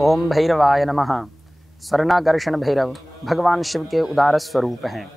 ओम भैरवाय नमः। स्वर्णाकर्षण भैरव, भगवान शिव के उदार स्वरूप हैं।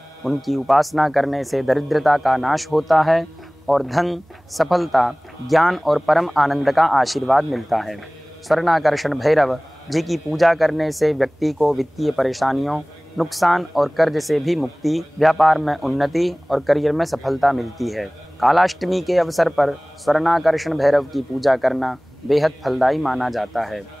उनकी उपासना करने से दरिद्रता का नाश होता है और धन, सफलता, ज्ञान और परम आनंद का आशीर्वाद मिलता है। स्वर्णाकर्षण भैरव जी की पूजा करने से व्यक्ति को वित्तीय परेशानियों, नुकसान और कर्ज से भी मुक्ति, व्यापार में उन्नति और करियर में सफलता मिलती है। कालाष्टमी के अवसर पर स्वर्णाकर्षण भैरव की पूजा करना बेहद फलदायी माना जाता है।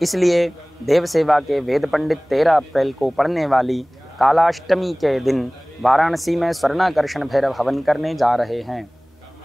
इसलिए देव सेवा के वेद पंडित तेरह अप्रैल को पढ़ने वाली कालाष्टमी के दिन वाराणसी में स्वर्णाकर्षण भैरव हवन करने जा रहे हैं।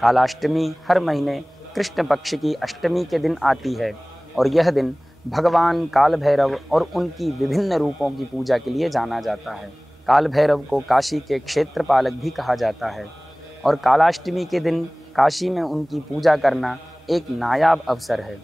कालाष्टमी हर महीने कृष्ण पक्ष की अष्टमी के दिन आती है और यह दिन भगवान काल भैरव और उनकी विभिन्न रूपों की पूजा के लिए जाना जाता है। काल भैरव को काशी के क्षेत्र पालक भी कहा जाता है और कालाष्टमी के दिन काशी में उनकी पूजा करना एक नायाब अवसर है।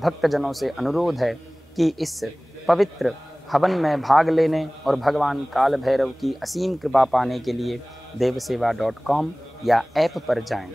भक्तजनों से अनुरोध है कि इस पवित्र हवन में भाग लेने और भगवान काल भैरव की असीम कृपा पाने के लिए देवसेवा डॉट कॉम या ऐप पर जाएँ।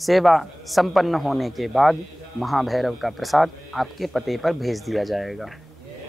सेवा संपन्न होने के बाद महाभैरव का प्रसाद आपके पते पर भेज दिया जाएगा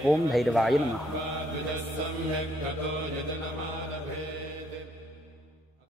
ओम भैरवाय नमः